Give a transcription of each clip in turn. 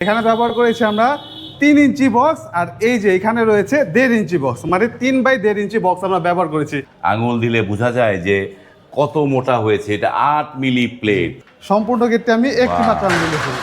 এখানে ব্যবহার করেছি আমরা তিন ইঞ্চি বক্স আর এই যে এখানে রয়েছে দেড় ইঞ্চি বক্স মানে তিন বাই দেড় ইঞ্চি বক্স আমরা ব্যবহার করেছি। আঙুল দিলে বোঝা যায় যে কত মোটা হয়েছে এটা আট মিলি প্লেট। সম্পূর্ণ গেটটি আমি একটি মাত্র আঙুল দেখুন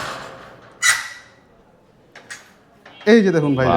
এই যে দেখুন ভাই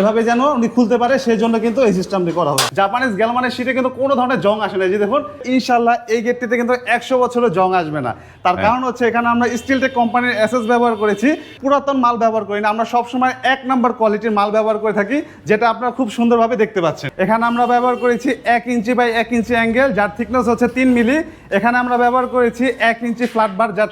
এভাবে যেন উনি খুলতে পারে সেই জন্য কিন্তু এই সিস্টেমটি করা হয় জাপানিজ গ্যালমানের শীটে কিন্তু কোনো ধরনের জং আসে না। এই যে দেখুন ইনশাল্লাহ এই গেটটিতে কিন্তু একশো বছরের জং আসবে না। তার হ্যাঁ। কারণ হচ্ছে এখানে আমরা স্টিলটেক কোম্পানির অ্যাসেস ব্যবহার করেছি পুরাতন মাল ব্যবহার করি না। আমরা সবসময় এক নম্বর কোয়ালিটির মাল ব্যবহার করে থাকি যেটা আপনারা খুব সুন্দরভাবে দেখতে পাচ্ছেন। এখানে আমরা ব্যবহার করেছি এক ইঞ্চি বাই এক ইঞ্চি অ্যাঙ্গেল যার থিকনেস হচ্ছে তিন মিলি। এখানে আমরা ব্যবহার করেছি এক ইঞ্চি ফ্ল্যাট বার যার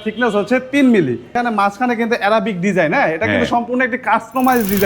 থিকনেস হচ্ছে তিন মিলি। এখানে মাঝখানে কিন্তু অ্যারাবিক ডিজাইন হ্যাঁ? এটা কিন্তু হ্যাঁ। সম্পূর্ণ একটি কাস্টমাইজ ডিজাইন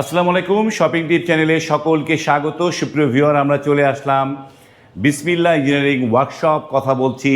আসসালামু আলাইকুম শপিং টিপ চ্যানেলে সকলকে স্বাগত। সুপ্রিয় ভিউয়ার আমরা চলে আসলাম বিসমিল্লা ইঞ্জিনিয়ারিং ওয়ার্কশপ কথা বলছি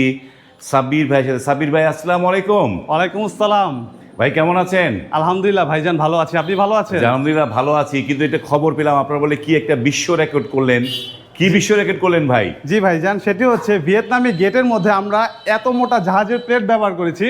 সাব্বির ভাইয়ের সাথে। সাব্বির ভাই আসসালামু আলাইকুম। ওয়ালাইকুম আসসালাম। ভাই কেমন আছেন? আলহামদুলিল্লাহ ভাইজান ভালো আছি। আপনি ভালো আছেন? আলহামদুলিল্লাহ ভালো আছি। কিন্তু এটা খবর পেলাম আপনারা বলে কি একটা বিশ্ব রেকর্ড করলেন? কি বিশ্ব রেকর্ড করলেন ভাই? জি ভাইজান সেটি হচ্ছে ভিয়েতনামি গেটের মধ্যে আমরা এত মোটা জাহাজের প্লেট ব্যবহার করেছি।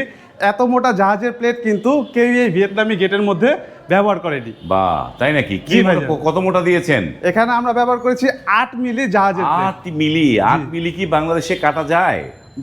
এত মোটা জাহাজের প্লেট কিন্তু কেউ এই ভিয়েতনামি গেটের মধ্যে ব্যবহার করেনি। বা তাই নাকি? কি জি, কত মোটা দিয়েছেন? এখানে আমরা ব্যবহার করেছি আট মিলি জাহাজের আট মিলি? আট মিলি কি বাংলাদেশে কাটা যায়?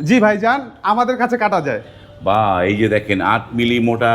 জি ভাইজান আমাদের কাছে কাটা যায়। বা এই যে দেখেন আট মিলি মোটা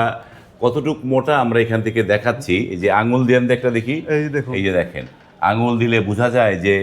কতটুক মোটা আমরা এখান থেকে দেখাচ্ছি। এই যে আঙুল দিয়ে একটা দেখি। এই যে দেখুন। এই যে দেখেন আঙুল দিলে বোঝা যায় যে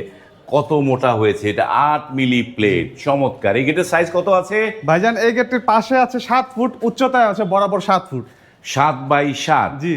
কত মোটা হয়েছে? এটা আট মিলি প্লেট। চমৎকার। এই গেটের সাইজ কত আছে? ভাইজান, এই গেটটির পাশে আছে সাত ফুট, উচ্চতায় আছে বরাবর সাত ফুট। সাত বাই সাত। জি।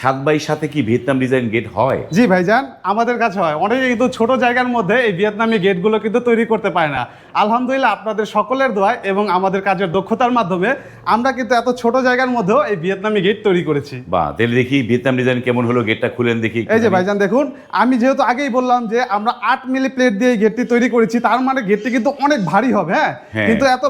সাত বাই সাতে কি ভিয়েতনাম ডিজাইন গেট হয়? জি ভাইজান আমাদের কাছে হয়। অনেকে কিন্তু ছোট জায়গার মধ্যে এই ভিয়েতনামি গেটগুলো কিন্তু তৈরি করতে পারে না। আলহামদুলিল্লাহ আপনাদের সকলের দোয়ায় এবং আমাদের কাজের দক্ষতার মাধ্যমে আমরা কিন্তু এত ছোট জায়গার মধ্যেও এই ভিয়েতনামি গেট তৈরি করেছি। বা তাহলে দেখি ভিয়েতনাম ডিজাইন কেমন হলো গেটটা খুলেন দেখি এই যে ভাইজান দেখুন আমি যেহেতু আগেই বললাম যে আমরা আট মিলি প্লেট দিয়ে গেটটি তৈরি করেছি তার মানে গেটটি কিন্তু অনেক ভারী হবে হ্যাঁ? হ্যাঁ। কিন্তু এত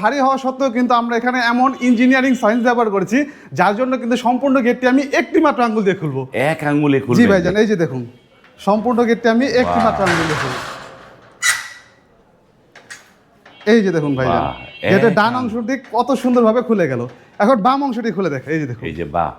ভারী হওয়া সত্ত্বেও কিন্তু আমরা এখানে এমন ইঞ্জিনিয়ারিং সায়েন্স ব্যবহার করেছি যার জন্য কিন্তু সম্পূর্ণ গেটটি আমি একটি মাত্র আঙ্গুল দিয়ে খুলবো। এক আঙুলে জি খুলবেন ভাইজান এই যে দেখুন সম্পূর্ণ গেটটি আমি একটি মাত্র আঙ্গুল দিয়ে খুলবো। এই যে দেখুন ভাইজান গেটের ডান অংশটি কত সুন্দরভাবে খুলে গেল। এখন বাম অংশটি খুলে দেখ এই যে দেখুন। এই যে বাহ।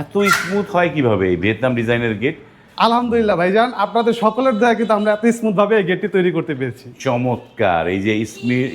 এত স্মুথ হয় কীভাবে এই ভিয়েতনাম ডিজাইনের গেট? আলহামদুলিল্লাহ ভাইজান আপনাদের সকলের দয়া কিন্তু আমরা এত স্মুথ ভাবে এই গেটটি তৈরি করতে পেরেছি। চমৎকার এই যে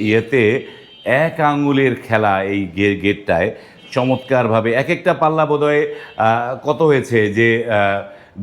ইয়েতে এক আঙ্গুলের খেলা এই গেটটায় চমৎকারভাবে। এক একটা পাল্লা বোধহয় কত হয়েছে যে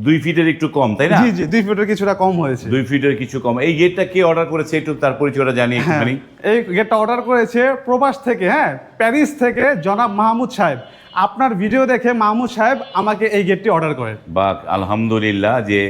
দুই ফিটের একটু কম তাই না? জি জি দুই ফিটের কিছুটা কম হয়েছে। দুই ফিটের কিছু কম। এই গেটটা কে অর্ডার করেছে একটু তার পরিচয়টা জানি হ্যাঁ একটুখানি। এই গেটটা অর্ডার করেছে প্রবাস থেকে হ্যাঁ প্যারিস থেকে জনাব মাহমুদ সাহেব। আপনার ভিডিও দেখে মাহমুদ সাহেব আমাকে এই গেটটি অর্ডার করেন বা আলহামদুলিল্লাহ যে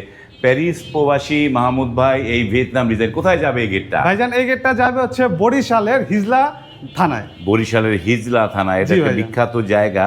প্যারিস প্রবাসী মাহমুদ ভাই এই ভিয়েতনাম ডিজাইন কোথায় যাবে এই গেটটা? ভাইজান এই গেটটা যাবে হচ্ছে বরিশালের হিজলা থানায়। বরিশালের হিজলা থানা এটা একটা বিখ্যাত জায়গা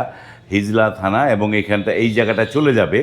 হিজলা থানা এবং এখানটা এই জায়গাটা চলে যাবে।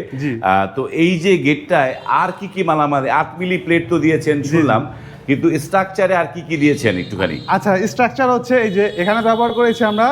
তো এই যে গেটটায় আর কি কি মালামাল আট মিলি প্লেট তো দিয়েছেন শুনলাম কিন্তু স্ট্রাকচারে আর কি কি দিয়েছেন একটুখানি? আচ্ছা স্ট্রাকচার হচ্ছে এই যে এখানে ব্যবহার করেছি আমরা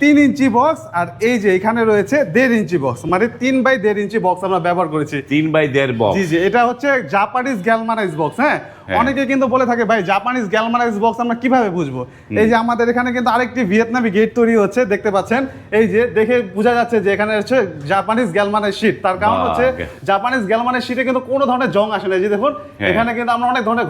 তিন ইঞ্চি বক্স আর এই যে এখানে রয়েছে দেড় ইঞ্চি বক্স মানে তিন বাই দেড় ইঞ্চি বক্স আমরা ব্যবহার করেছি। তিন বাই দেড় বক্স। জি জি এটা হচ্ছে জাপানিজ গ্যালমানাইজ বক্স হ্যাঁ। অনেকে কিন্তু বলে থাকে ভাই জাপানিজ গ্যালমানাইজ বক্স আমরা কীভাবে বুঝব? এই যে আমাদের এখানে কিন্তু আরেকটি ভিয়েতনামি গেট তৈরি হচ্ছে দেখতে পাচ্ছেন? এই যে দেখে বোঝা যাচ্ছে যে এখানে হচ্ছে জাপানিজ গ্যালমানাইজ শীট তার কারণ হচ্ছে জাপানিজ গ্যালমানাইজ শীটে কিন্তু কোনো ধরনের জং আসে না। এই যে দেখুন হ্যাঁ। এখানে কিন্তু আমরা অনেক ধরনের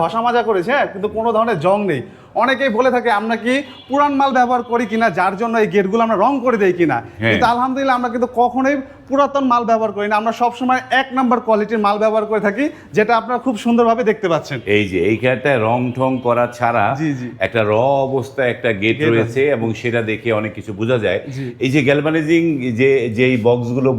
ঘষা মাজা করেছি হ্যাঁ? কিন্তু কোনো ধরনের জং নেই। অনেকেই বলে থাকে আমরা কি পুরান মাল ব্যবহার করি কিনা যার জন্য এই গেটগুলো আমরা রং করে দেই কিনা? হ্যাঁ। কিন্তু আলহামদুলিল্লাহ আমরা কিন্তু কখনোই পুরাতন মাল ব্যবহার করি না। আমরা সবসময় এক নম্বর কোয়ালিটির মাল ব্যবহার করে থাকি যেটা আপনারা খুব সুন্দরভাবে দেখতে পাচ্ছেন। এই যে এইখানটায় রং ঠং করা ছাড়া। একটা র অবস্থায় একটা গেট রয়েছে এবং সেটা দেখে অনেক কিছু বোঝা যায়। এই যে গ্যালভানাইজিং যে যেই বক্সগুলো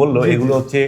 বলল। এগুলো হচ্ছে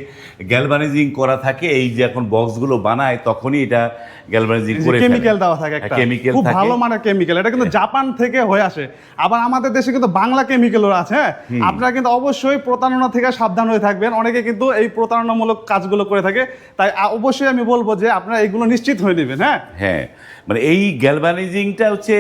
গ্যালভানাইজিং করা থাকে। এই যে এখন বক্সগুলো বানায় তখনই এটা গ্যালভানাইজিং করে। কেমিক্যাল দেওয়া থাকে একটা। কেমিক্যাল থাকে। ভালো মানের কেমিক্যাল এটা কিন্তু জাপান থেকে হয়ে আসে। আবার আমাদের দেশে কিন্তু বাংলা কেমিক্যালও আছে হ্যাঁ? আপনারা কিন্তু অবশ্যই প্রতারণা থেকে সাবধান হয়ে থাকবেন। অনেকে কিন্তু এই প্রতারণামূলক কাজগুলো করে থাকে। তাই অবশ্যই আমি বলব যে আপনারা এইগুলো নিশ্চিত হয়ে নেবেন হ্যাঁ? হ্যাঁ মানে এই গ্যালভানাইজিংটা হচ্ছে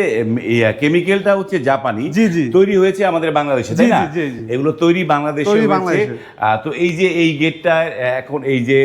কেমিক্যালটা হচ্ছে জাপানি জি, জি। তৈরি হয়েছে আমাদের বাংলাদেশে তাই জি, না। এগুলো তৈরি বাংলাদেশে হয়েছে। তো এই যে এই গেটটা এখন এই যে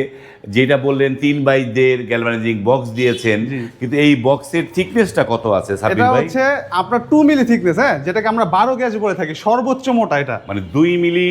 যেটা বললেন তিন বাই দেড় গ্যালভানাইজিং বক্স দিয়েছেন। কিন্তু এই বক্সের থিকনেসটা কত আছে এটা হচ্ছে আপনার টু মিলি থিকনেস হ্যাঁ? যেটাকে আমরা বারো গ্যাজ বলে থাকি সর্বোচ্চ মোটা এটা। মানে দুই মিলি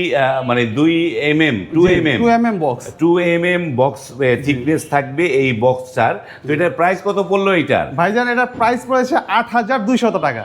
মানে দুই M M two M M two M M box two M M box thickness থাকবে এই বক্সটার তো এটার প্রাইস কত পড়ল এইটার? ভাইজান এটার প্রাইস পড়েছে আট হাজার দুইশত টাকা।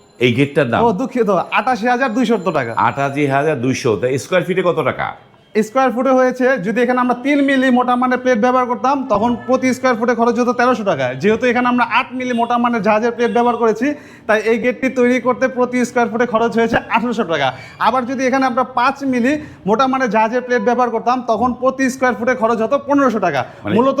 এই গেটটার দাম? ও দুঃখিত আটাশি হাজার দুইশত টাকা। আটাশি হাজার দুইশো স্কোয়ার ফিটে কত টাকা? স্কোয়ার ফুটে হয়েছে যদি এখানে আমরা তিন মিলি মোটা মানের প্লেট ব্যবহার করতাম তখন প্রতি স্কোয়ার ফুটে খরচ হতো তেরোশো টাকা। যেহেতু এখানে আমরা আট মিলি মোটা মানের জাহাজের প্লেট ব্যবহার করেছি তাই এই গেটটি তৈরি করতে প্রতি স্কোয়ার ফুটে খরচ হয়েছে আঠারোশো টাকা। আবার যদি এখানে আমরা পাঁচ মিলি মোটা মানের জাহাজের প্লেট ব্যবহার করতাম তখন প্রতি স্কোয়ার ফুটে খরচ হতো পনেরোশো টাকা। মানে- মূলত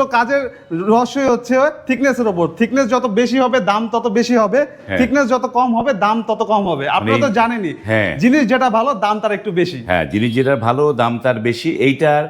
কাজের রহস্যই হচ্ছে থিকনেসের ওপর থিকনেস যত বেশি হবে দাম তত বেশি হবে। হ্যাঁ। থিকনেস যত কম হবে দাম তত কম হবে। আপনারা তো মানে- জানেনই হ্যাঁ। জিনিস যেটা ভালো দাম তার একটু বেশি। হ্যাঁ জিনিস যেটা ভালো দাম তার বেশি এইটার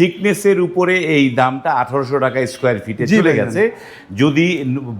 থিকনেসের উপরে এই দামটা আঠারোশো টাকা স্কোয়ার ফিটে চলে গেছে। যদি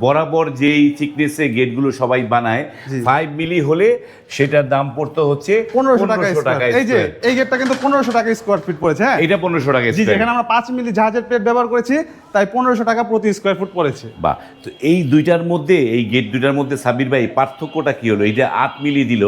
বরাবর যেই থিকনেসে গেটগুলো সবাই বানায় ফাইভ মিলি হলে সেটার দাম পড়তে হচ্ছে পনেরোশো টাকা 1500 স্কোয়ার এই যে এই গেটটা কিন্তু পনেরোশো টাকা স্কোয়ার ফিট পড়েছে হ্যাঁ? এটা পনেরোশো টাকা জি। যেখানে আমরা পাঁচ মিলি জাহাজের প্লেট ব্যবহার করেছি তাই পনেরোশো টাকা প্রতি স্কোয়ার ফুট পড়েছে। বা তো এই দুইটার মধ্যে এই গেট দুইটার মধ্যে সাবির ভাই পার্থক্যটা কি হলো? এইটা আট মিলি দিল।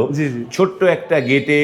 ছোট্ট একটা গেটে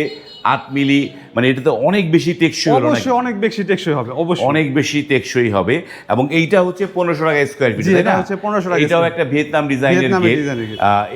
আট মিলি মানে এটা তো অনেক বেশি টেকসই হলো অবশ্যই অনেক বেশি টেকসই হবে অবশ্যই। অনেক বেশি টেকসই হবে এবং এইটা হচ্ছে পনেরোশো টাকা স্কোয়ার ফিট এটা হচ্ছে 1500 টাকা এটাও একটা ভিয়েতনাম ডিজাইনের গেট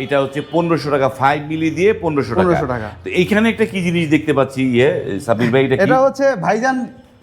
এটা হচ্ছে পনেরোশো টাকা ফাইভ মিলি দিয়ে পনেরোশো টাকা। টাকা। তো এইখানে একটা কি জিনিস দেখতে পাচ্ছি ইয়ে সাবির ভাই এটা এটা হচ্ছে ভাইজান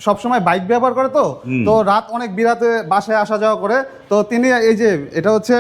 সবসময় বাইক ব্যবহার করে তো তো রাত অনেক বিরাতে বাসায় আসা যাওয়া করে তো তিনি এই যে এটা হচ্ছে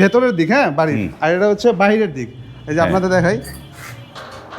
ভেতরের দিক হ্যাঁ বাড়ির আর এটা হচ্ছে বাইরের দিক। এই যে হ্যাঁ। আপনাদের দেখাই।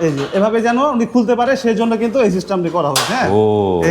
এই যে এভাবে যেন উনি খুলতে পারে সেই জন্য কিন্তু এই সিস্টেমটি করা হয়েছে হ্যাঁ।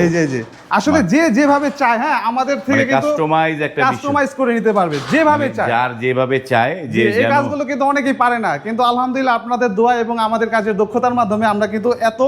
এই যে যে আসলে যে যেভাবে চায় হ্যাঁ আমাদের থেকে মানে কিন্তু কাস্টমাইজ একটা কাস্টমাইজ করে নিতে পারবে যেভাবে চায়। যার যেভাবে চায় যে এই কাজগুলো কিন্তু অনেকেই পারে না কিন্তু আলহামদুলিল্লাহ আপনাদের দোয়া এবং আমাদের কাজের দক্ষতার মাধ্যমে আমরা কিন্তু এত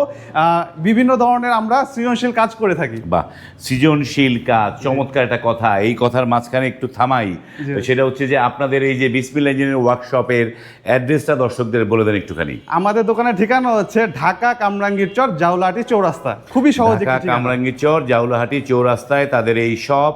বিভিন্ন ধরনের আমরা সৃজনশীল কাজ করে থাকি। বাহ সৃজনশীল কাজ চমৎকার একটা কথা এই কথার মাঝখানে একটু থামাই। তো সেটা হচ্ছে যে আপনাদের এই যে বিসমিল্লা ইঞ্জিনিয়ার ওয়ার্কশপের অ্যাড্রেসটা দর্শকদের বলে দেন একটুখানি। আমাদের দোকানের ঠিকানা হচ্ছে ঢাকা কামরাঙ্গীর চর জাউলাটি চৌরাস্তা। খুবই সহজ ঢাকা একটি চর জাউলাহাটি চৌরাস্তায় তাদের এই সব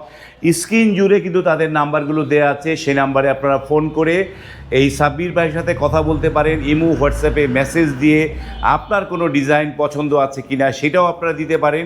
স্ক্রিন জুড়ে কিন্তু তাদের নাম্বারগুলো দেওয়া আছে। সেই নাম্বারে আপনারা ফোন করে এই সাব্বির ভাইয়ের সাথে কথা বলতে পারেন ইমু হোয়াটসঅ্যাপে মেসেজ দিয়ে আপনার কোনো ডিজাইন পছন্দ আছে কিনা সেটাও আপনারা দিতে পারেন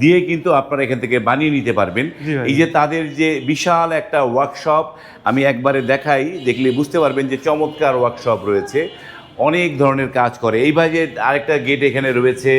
দিয়ে কিন্তু আপনারা এখান থেকে বানিয়ে নিতে পারবেন। এই যে তাদের যে বিশাল একটা ওয়ার্কশপ আমি একবারে দেখাই দেখলে বুঝতে পারবেন যে চমৎকার ওয়ার্কশপ রয়েছে। অনেক ধরনের কাজ করে। এই বাজে আরেকটা গেট এখানে রয়েছে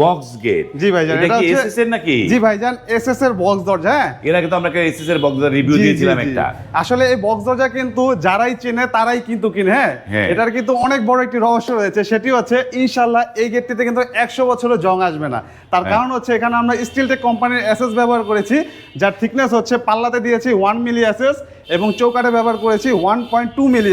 বক্স গেট জি ভাইজান, এটা কি এসএস এর নাকি? জি ভাইজান এস এস এর বক্স দরজা হ্যাঁ? এর আগে তো আমরা এসএস এর বক্স রিভিউ দিয়েছিলাম। একটা। আসলে এই বক্স দরজা কিন্তু যারাই চেনে তারাই কিন্তু কিনে হ্যাঁ? হ্যাঁ। এটার কিন্তু অনেক বড় একটি রহস্য রয়েছে সেটি হচ্ছে ইনশাল্লাহ এই গেটটিতে কিন্তু একশো বছরের জং আসবে না। তার হ্যাঁ। কারণ হচ্ছে এখানে আমরা স্টিলটেক কোম্পানির এসএস ব্যবহার করেছি যার থিকনেস হচ্ছে পাল্লাতে দিয়েছি ওয়ান মিলি এসএস এবং চৌকাটে ব্যবহার করেছি ওয়ান পয়েন্ট টু মিলি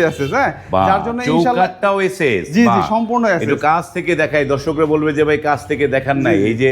এসএস হ্যাঁ? যার জন্য ইনশাল্লাহ চৌকাটটাও এসএস জি, জি, সম্পূর্ণ একটু কাছ থেকে দেখাই দর্শকরা বলবে যে ভাই কাছ থেকে দেখান নাই। এই যে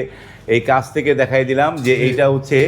এই কাজ থেকে দেখাই দিলাম যে এইটা হচ্ছে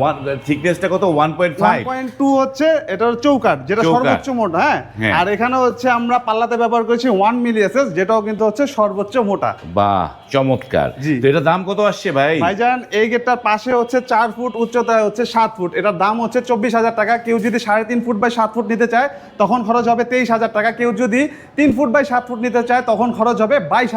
ওয়ান থিকনেসটা কত? One point five point two হচ্ছে এটা চৌকাট যেটা সর্বোচ্চ মোটা হ্যাঁ? হ্যাঁ। আর এখানে হচ্ছে আমরা পাল্লাতে ব্যবহার করেছি ওয়ান মিলি এসএস যেটাও কিন্তু হচ্ছে সর্বোচ্চ মোটা। বাহ চমৎকার। তো এটা দাম কত আসছে ভাই? ভাইজান এই গেটটার পাশে হচ্ছে চার ফুট উচ্চতায় হচ্ছে সাত ফুট। এটার দাম হচ্ছে চব্বিশ হাজার টাকা। কেউ যদি সাড়ে তিন ফুট বাই সাত ফুট নিতে চায় তখন খরচ হবে তেইশ হাজার টাকা। কেউ যদি তিন ফুট বাই সাত ফুট নিতে চায় তখন খরচ হবে বাইশ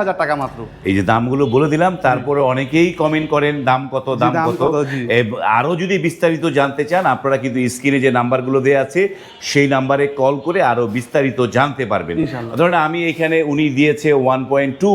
হাজার টাকা মাত্র। এই যে দামগুলো বলে দিলাম তারপরে অনেকেই কমেন্ট করেন দাম কত দাম কত। কত, জি। এব- আরও যদি বিস্তারিত জানতে চান আপনারা কিন্তু স্ক্রিনে যে নাম্বারগুলো দেওয়া আছে সেই নাম্বারে কল করে আরও বিস্তারিত জানতে পারবেন। ধরেন আমি এখানে উনি দিয়েছে ওয়ান পয়েন্ট টু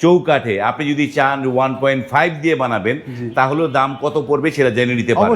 চৌকাঠে আপনি যদি চান ওয়ান পয়েন্ট ফাইভ দিয়ে বানাবেন তাহলেও দাম কত পড়বে সেটা জেনে নিতে পারবেন।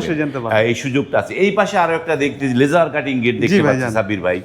হ্যাঁ, এই সুযোগটা আছে এই পাশে আরও একটা দেখতে লেজার কাটিং গেট দেখতে পাচ্ছি। সাব্বির ভাই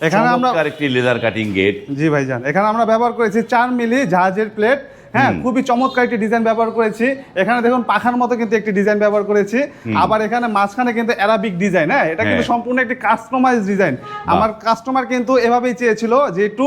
এখানে আমরা একটি লেজার কাটিং গেট জি ভাইজান এখানে আমরা ব্যবহার করেছি চার মিলি জাহাজের প্লেট হ্যাঁ খুবই চমৎকার একটি ডিজাইন ব্যবহার করেছি। এখানে দেখুন পাখার মতো কিন্তু একটি ডিজাইন ব্যবহার করেছি। আবার এখানে মাঝখানে কিন্তু অ্যারাবিক ডিজাইন হ্যাঁ এটা কিন্তু হ্যাঁ। সম্পূর্ণ একটি কাস্টমাইজ ডিজাইন আমার কাস্টমার কিন্তু এভাবেই চেয়েছিল যে একটু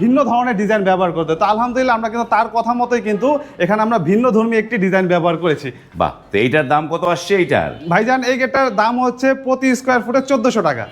ভিন্ন ধরনের ডিজাইন ব্যবহার করতে। তো আলহামদুলিল্লাহ আমরা কিন্তু তার কথা মতোই কিন্তু এখানে আমরা ভিন্ন ধর্মী একটি ডিজাইন ব্যবহার করেছি। বাহ তো এইটার দাম কত আসছে এইটার? ভাইজান এই গেটটার দাম হচ্ছে প্রতি স্কোয়ার ফুটে চোদ্দশো টাকা।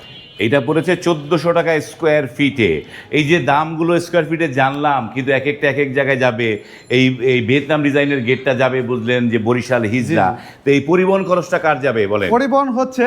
এটা পড়েছে চোদ্দশো টাকা স্কোয়ার ফিটে এই যে দামগুলো স্কোয়ার ফিটে জানলাম কিন্তু এক একটা এক এক জায়গায় যাবে। এই এই ভিয়েতনাম ডিজাইনের গেটটা যাবে বুঝলেন যে বরিশাল হিজরা তো এই পরিবহন খরচটা কার যাবে বলে পরিবহন হচ্ছে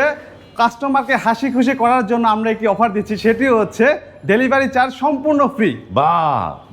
কাস্টমারকে হাসি খুশি করার জন্য আমরা একটি অফার দিচ্ছি। সেটি হচ্ছে ডেলিভারি চার্জ সম্পূর্ণ ফ্রি বা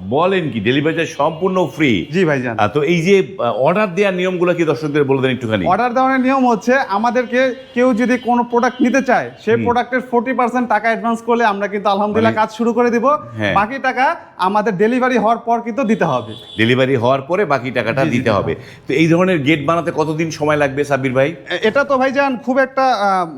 বলেন কি ডেলিভারি চার্জ সম্পূর্ণ ফ্রি জি ভাইজান। তো এই যে অর্ডার দেওয়ার নিয়মগুলো কি দর্শকদের বলে দেন একটুখানি? অর্ডার দেওয়ার নিয়ম হচ্ছে আমাদেরকে কেউ যদি কোনো প্রোডাক্ট নিতে চায় সেই প্রোডাক্টের ফোর্টি পার্সেন্ট টাকা অ্যাডভান্স করলে আমরা কিন্তু আলহামদুলিল্লাহ মানে- কাজ শুরু করে দিব। হ্যাঁ। বাকি টাকা আমাদের ডেলিভারি হওয়ার পর কিন্তু দিতে হবে। ডেলিভারি হওয়ার পরে বাকি টাকাটা দিতে হবে। তো এই ধরনের গেট বানাতে কতদিন সময় লাগবে সাব্বির ভাই? এটা তো ভাইজান খুব একটা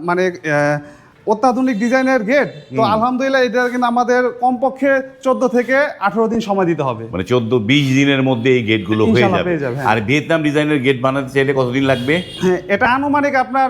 মানে অত্যাধুনিক ডিজাইনের গেট তো আলহামদুলিল্লাহ এটা কিন্তু আমাদের কমপক্ষে চোদ্দ থেকে আঠারো দিন সময় দিতে হবে। মানে চোদ্দ বিশ দিনের মধ্যে এই গেটগুলো হয়ে যাবে। হ্যাঁ। আর ভিয়েতনাম ডিজাইনের গেট বানাতে চাইলে কতদিন লাগবে? হ্যাঁ, এটা আনুমানিক আপনার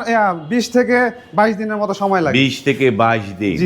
বিশ থেকে বাইশ দিনের মতো সময় লাগে। বিশ থেকে বাইশ দিন।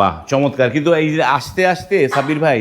বাহ চমৎকার। কিন্তু এই যে আস্তে আস্তে সাবির ভাই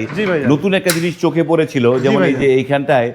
নতুন একটা জিনিস চোখে পড়েছিল যেমন এই যে এইখানটায়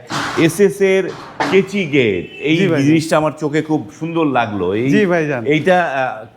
এস এস এর কেচি গেট এই জিনিসটা আমার চোখে খুব সুন্দর লাগল। এই এইটা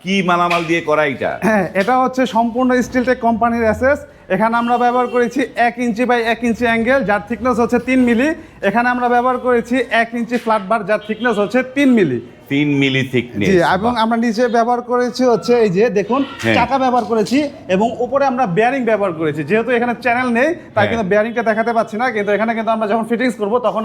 কি মালামাল দিয়ে করা এটা হ্যাঁ এটা হচ্ছে সম্পূর্ণ স্টিলটেক কোম্পানির অ্যাসেস এখানে আমরা ব্যবহার করেছি এক ইঞ্চি বাই এক ইঞ্চি অ্যাঙ্গেল যার থিকনেস হচ্ছে তিন মিলি। এখানে আমরা ব্যবহার করেছি এক ইঞ্চি ফ্ল্যাট বার যার থিকনেস হচ্ছে তিন মিলি। তিন মিলি থিকনেস এবং আমরা নিচে ব্যবহার করেছি হচ্ছে এই যে দেখুন হ্যাঁ। চাকা ব্যবহার করেছি এবং উপরে আমরা বেয়ারিং ব্যবহার করেছি। যেহেতু এখানে চ্যানেল নেই তাই হ্যাঁ। কিন্তু বেয়ারিংটা দেখাতে পাচ্ছি না। কিন্তু এখানে কিন্তু আমরা যখন ফিটিংস করব তখন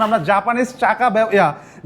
আমরা জাপানিজ চাকা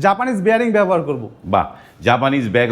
জাপানিজ বেয়ারিং ব্যবহার করব। বাহ। জাপানিজ ব্যাগ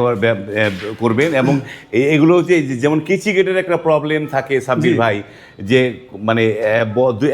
করবেন এবং এগুলো হচ্ছে যেমন কেচি গেটের একটা প্রবলেম থাকে সাব্বির ভাই যে মানে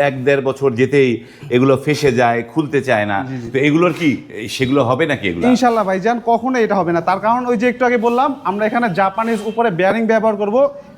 এক দেড় বছর যেতেই এগুলো ফেসে যায় খুলতে চায় না। তো এগুলোর কি সেগুলো হবে নাকি এগুলো? ইনশাল্লাহ ভাইজান কখনো এটা হবে না। তার কারণ ওই যে একটু আগে বললাম আমরা এখানে জাপানিজ উপরে বেয়ারিং ব্যবহার করব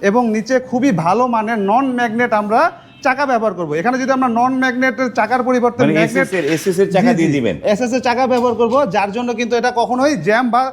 এবং নিচে খুবই ভালো মানের নন ম্যাগনেট আমরা চাকা ব্যবহার করব। এখানে যদি আমরা নন ম্যাগনেটের চাকার পরিবর্তে মানে ম্যাগনেট এসএস এর চাকা দিয়ে দিবেন। এসএস এর চাকা ব্যবহার করব যার জন্য কিন্তু এটা কখনোই জ্যাম বা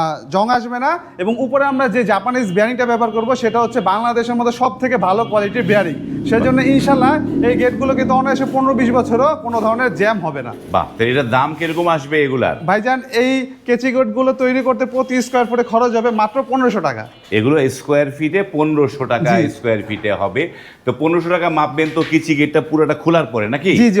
জং আসবে না। এবং উপরে আমরা যে জাপানিজ বেয়ারিংটা ব্যবহার করব সেটা হচ্ছে বাংলাদেশের মধ্যে সব থেকে ভালো কোয়ালিটির বেয়ারিং সেজন্য ইনশাল্লাহ এই গেটগুলো কিন্তু অনায়াসে পনেরো বিশ বছরও কোনো ধরনের জ্যাম হবে না। বাহ এটার দাম কীরকম আসবে এগুলার? ভাইজান এই কেচি গুলো তৈরি করতে প্রতি স্কোয়ার ফুটে খরচ হবে মাত্র পনেরোশো টাকা। এগুলো স্কোয়ার ফিটে পনেরোশো টাকা স্কোয়ার ফিটে হবে। তো পনেরোশো টাকা মাপবেন তো কিচি গেটটা পুরোটা খোলার পরে নাকি? জি জি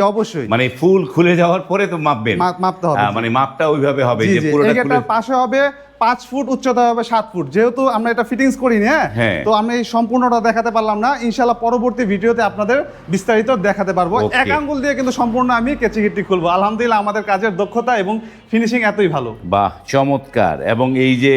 অবশ্যই। মানে ফুল খুলে যাওয়ার পরে তো মাপবেন। মাপতে হবে, আহ, মানে মাপটা ওইভাবে হবে যে পুরোটা পাশে হবে পাঁচ ফুট উচ্চতা হবে সাত ফুট। যেহেতু আমরা এটা ফিটিংস করিনি হ্যাঁ? হ্যাঁ। তো আমি এই সম্পূর্ণটা দেখাতে পারলাম না। ইনশাল্লাহ পরবর্তী ভিডিওতে আপনাদের বিস্তারিত দেখাতে পারব। এক আঙ্গুল দিয়ে কিন্তু সম্পূর্ণ আমি কেচি গেটটি খুলবো। আলহামদুলিল্লাহ আমাদের কাজের দক্ষতা এবং ফিনিশিং এতই ভালো। বাহ চমৎকার। এবং এই যে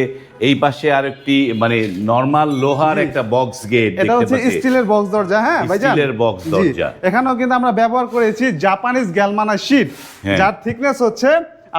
এই পাশে আরেকটি মানে নর্মাল লোহার একটা বক্স গেট এটা হচ্ছে স্টিলের বক্স দরজা হ্যাঁ স্টিলের বক্স দরজা। এখানেও কিন্তু আমরা ব্যবহার করেছি জাপানিজ গ্যালমানা শিট। যার থিকনেস হচ্ছে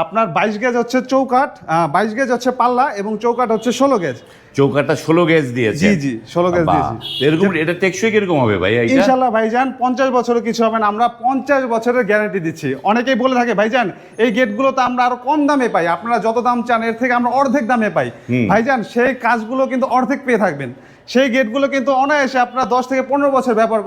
আপনার বাইশ গেজ হচ্ছে চৌকাট বাইশ গেজ হচ্ছে পাল্লা এবং চৌকাট হচ্ছে ষোলো গেজ। চৌকাটা ষোলো গেজ দিয়েছে। জি, জি, 16 গেজ দিয়েছি। এরকম এটা টেকসই কীরকম হবে ভাই ইনশাল্লাহ ভাইজান পঞ্চাশ বছরও কিছু হবে না আমরা পঞ্চাশ বছরের গ্যারান্টি দিচ্ছি। অনেকেই বলে থাকে ভাইজান এই গেটগুলো তো আমরা আরও কম দামে পাই আপনারা যত দাম চান এর থেকে আমরা অর্ধেক দামে পাই। ভাইজান সেই কাজগুলো কিন্তু অর্ধেক পেয়ে থাকবেন। সেই গেটগুলো কিন্তু অনায়াসে আপনারা দশ থেকে পনেরো বছর ব্যবহার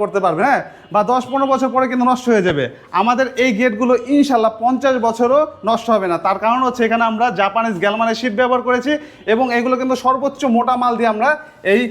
করতে পারবেন হ্যাঁ? বা দশ পনেরো বছর পরে কিন্তু নষ্ট হয়ে যাবে। আমাদের এই গেটগুলো ইনশাল্লাহ পঞ্চাশ বছরও নষ্ট হবে না। তার কারণ হচ্ছে এখানে আমরা জাপানিজ গ্যালমানের শীট ব্যবহার করেছি এবং এগুলো কিন্তু সর্বোচ্চ মোটা মাল দিয়ে আমরা এই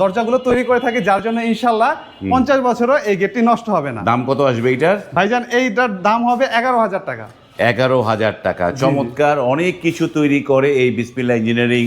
দরজাগুলো তৈরি করে থাকি যার জন্য ইনশাল্লাহ পঞ্চাশ বছরও এই গেটটি নষ্ট হবে না। দাম কত আসবে এটার ভাইজান এইটার দাম হবে এগারো হাজার টাকা। এগারো হাজার টাকা। চমৎকার অনেক কিছু তৈরি করে এই বিসমিল্লা ইঞ্জিনিয়ারিং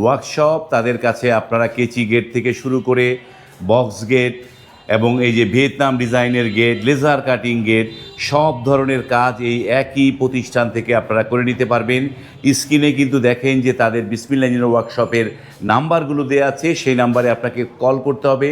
ওয়ার্কশপ তাদের কাছে আপনারা কেচি গেট থেকে শুরু করে বক্স গেট এবং এই যে ভিয়েতনাম ডিজাইনের গেট লেজার কাটিং গেট সব ধরনের কাজ এই একই প্রতিষ্ঠান থেকে আপনারা করে নিতে পারবেন। স্ক্রিনে কিন্তু দেখেন যে তাদের বিসমিল্লা ইঞ্জিনিয়ার ওয়ার্কশপের নাম্বারগুলো দেওয়া আছে, সেই নাম্বারে আপনাকে কল করতে হবে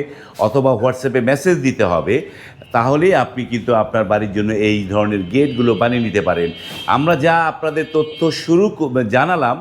অথবা হোয়াটসঅ্যাপে মেসেজ দিতে হবে। তাহলে আপনি কিন্তু আপনার বাড়ির জন্য এই ধরনের গেটগুলো বানিয়ে নিতে পারেন। আমরা যা আপনাদের তথ্য শুরু জানালাম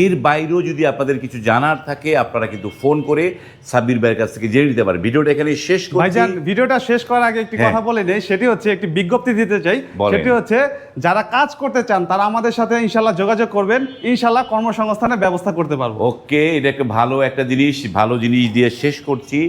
এর বাইরেও যদি আপনাদের কিছু জানার থাকে আপনারা কিন্তু ফোন করে সাব্বির ভাইয়ের কাছ থেকে জেনে নিতে পারেন। ভিডিওটা এখানে শেষ ভাইজান ভিডিওটা শেষ করার আগে একটি হ্যাঁ। কথা বলে নেই সেটি হচ্ছে একটি বিজ্ঞপ্তি দিতে চাই। সেটি হচ্ছে যারা কাজ করতে চান তারা আমাদের সাথে ইনশাল্লাহ যোগাযোগ করবেন। ইনশাল্লাহ কর্মসংস্থানের ব্যবস্থা করতে পারব। ওকে এটা একটা ভালো একটা জিনিস ভালো জিনিস দিয়ে শেষ করছি।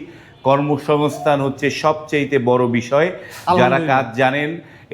কর্মসংস্থান হচ্ছে সবচেয়ে বড় বিষয়। যারা কাজ জানেন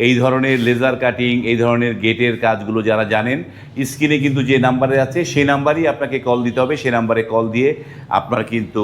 এই ধরনের লেজার কাটিং এই ধরনের গেটের কাজগুলো যারা জানেন স্ক্রিনে কিন্তু যে নাম্বারে আছে সেই নাম্বারই আপনাকে কল দিতে হবে। সেই নাম্বারে কল দিয়ে আপনার কিন্তু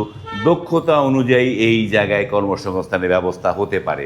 দক্ষতা অনুযায়ী এই জায়গায় কর্মসংস্থানের ব্যবস্থা হতে পারে।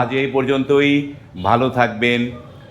আজ এই পর্যন্তই। ভালো থাকবেন।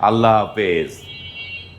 আল্লাহ হাফেজ।